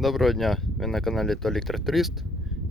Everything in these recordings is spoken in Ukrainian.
Доброго дня! Ви на каналі Толік Тракторист.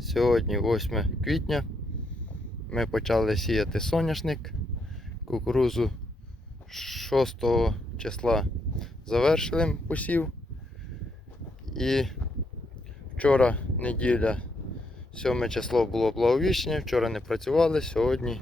Сьогодні 8 квітня. Ми почали сіяти соняшник. Кукурузу 6 числа завершили посів. І вчора неділя, 7 число було благовіщення, вчора не працювали, сьогодні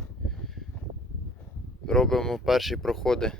робимо перші проходи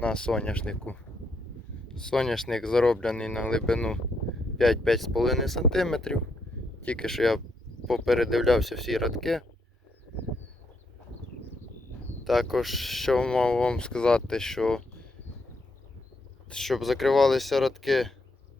на соняшнику. Соняшник зароблений на глибину 5-5,5 см. Тільки що я попередивлявся всі радки. Також що мав вам сказати, що щоб закривалися радки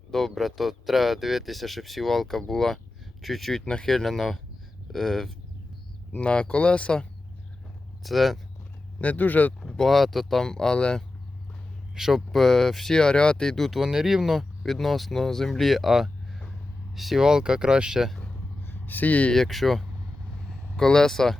добре, то треба дивитися, щоб сівалка була чуть-чуть нахилена е, на колеса. Це не дуже багато там, але щоб е, всі аріати йдуть вони рівно відносно землі, а сівалка краще сіє, якщо колеса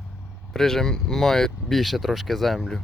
прижимають більше трошки землю.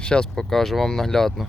Зараз покажу вам наглядно.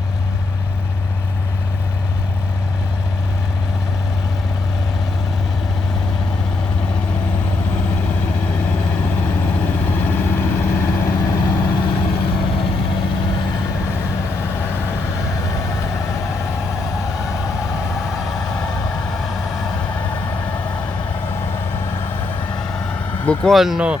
Буквально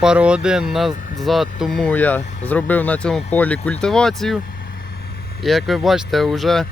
пару годин назад тому я зробив на цьому полі культивацію. І як ви бачите, вже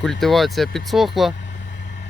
культивація підсохла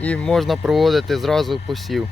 і можна проводити зразу посів.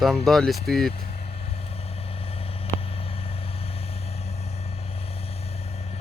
Там далі стоїть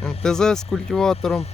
МТЗ з культиватором.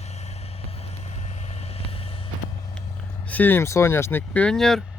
Сіємо соняшник піонер.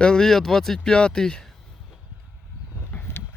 LE 25.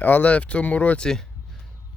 Але в цьому році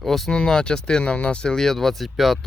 основна частина в нас LE 25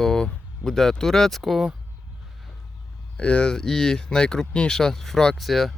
буде турецького. Е, І найкрупніша фракція.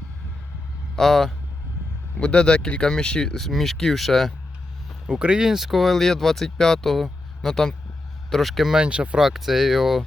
А буде декілька мішків ще українського LE 25, ну там трошки менша фракція його.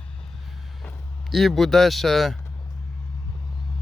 І буде ще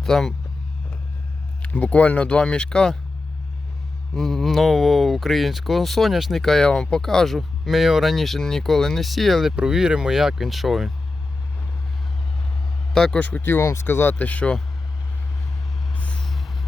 там буквально два мішка нового українського соняшника, я вам покажу. Ми його раніше ніколи не сіяли, провіримо, як він, що він. Також хотів вам сказати, що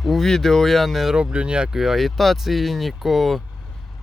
у відео я не роблю ніякої агітації, нікого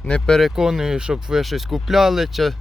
не переконую, щоб ви щось купляли, чи,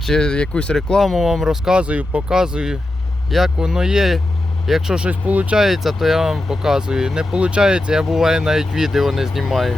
чи якусь рекламу вам розказую, показую, як воно є. Якщо щось виходить, то я вам показую. Не виходить, я буває навіть відео не знімаю.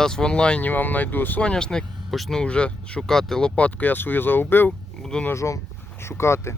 Зараз в онлайні вам знайду соняшник, почну вже шукати лопатку, я свою загубив, буду ножом шукати.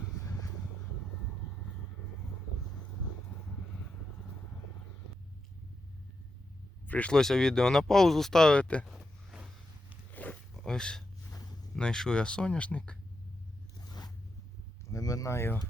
Прийшлося відео на паузу ставити. Ось знайшов я соняшник. Глибина його.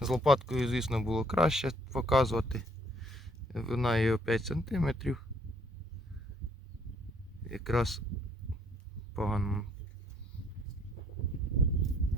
З лопаткою, звісно, було краще показувати. Вона його 5 см якраз погано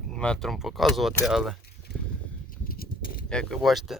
метром показувати, але як ви бачите,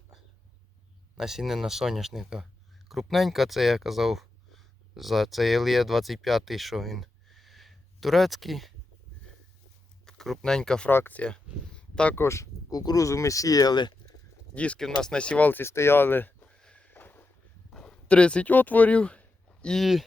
насінина соняшника. Крупненька, це я казав за цей Елія 25 що він турецький, крупненька фракція. Також кукурузу ми сіяли, диски в нас на сівалці стояли. 30 отворів і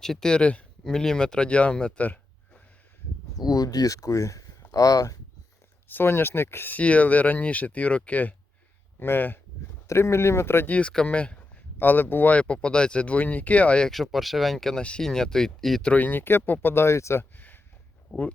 4 мм діаметр у диску. А соняшник сіяли раніше ті роки. Ми 3 мм дисками Але буває попадаються двойники, а якщо паршивеньке насіння, то і, і тройники попадаються.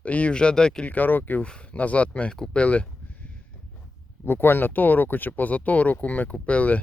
І вже декілька років назад ми купили, буквально того року чи поза того року ми купили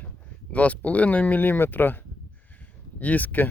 2,5 мм диски.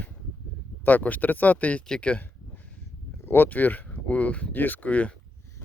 Також 30-й, тільки отвір у дискові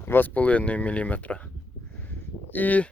2,5 мм. І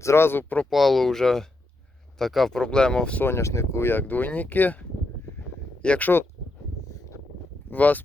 зразу пропало вже така проблема в соняшнику, як двойники. Якщо у вас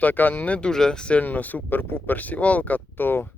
така не дуже сильно супер-пупер сівалка, то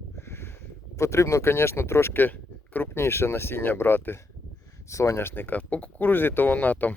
потрібно, звісно, трошки крупніше насіння брати соняшника. По кукурузі, то вона там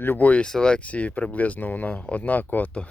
любої селекції приблизно вона однакова. То.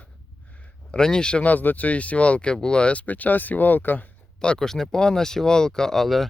Раніше в нас до цієї сівалки була СПЧ сівалка, також непогана сівалка, але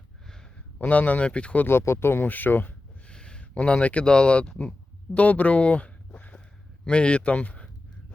вона нам не підходила по тому, що вона не кидала добриво. Ми її там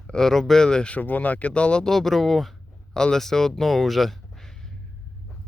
робили, щоб вона кидала добриво, але все одно вже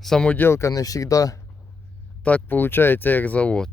самоділка не завжди так виходить, як завод.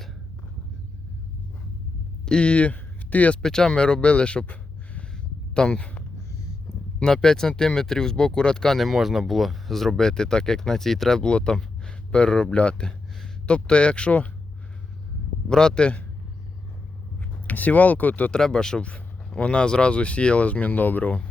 І ті СПЧ ми робили, щоб там на 5 см з боку радка не можна було зробити, так як на цій треба було там переробляти. Тобто, якщо брати сівалку, то треба, щоб вона зразу сіяла з міндобривом.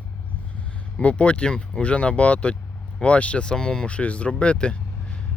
Бо потім вже набагато важче самому щось зробити,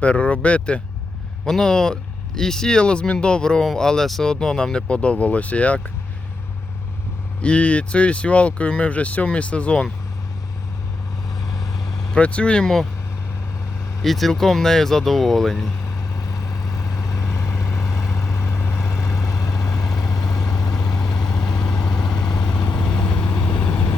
переробити. Воно і сіяло з міндобривом, але все одно нам не подобалося як. І цією сівалкою ми вже сьомий сезон працюємо і цілком нею задоволені.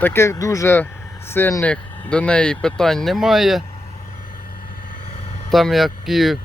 Таких дуже сильних до неї питань немає. Там як і в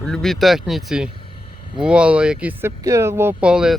будь-якій техніці бувало якісь цепки лопали,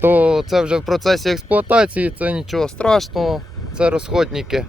то це вже в процесі експлуатації, це нічого страшного, це розходники.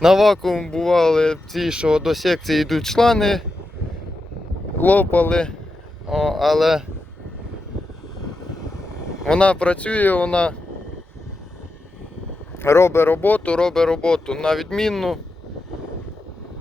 На вакуум бували ці, що до секції йдуть члени, лопали, але вона працює, вона робить роботу, робить роботу на відмінну.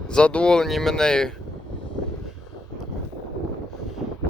Задоволені ми нею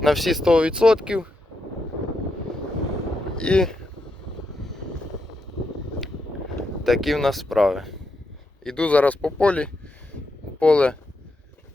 на всі 100%. І такі в нас справи. Іду зараз по полі. Поле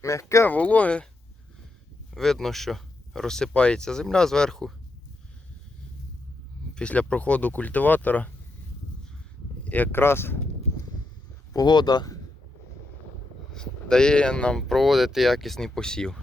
м'яке, вологе. Видно, що розсипається земля зверху після проходу культиватора. Якраз погода дає нам проводити якісний посів.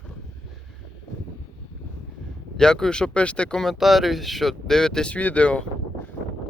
Дякую, що пишете коментарі, що дивитесь відео.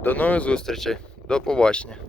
До нових зустрічей. До побачення.